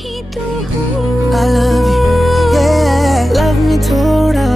I love you, yeah, love me थोड़ा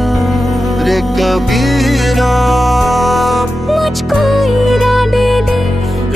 रे कबीरा मुझको इरादे दे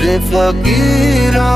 रे फकीरा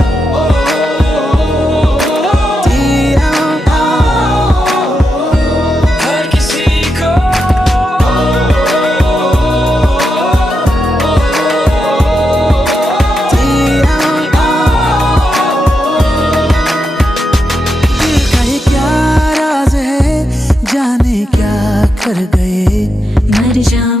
क्या कर गए? मर जाऊँ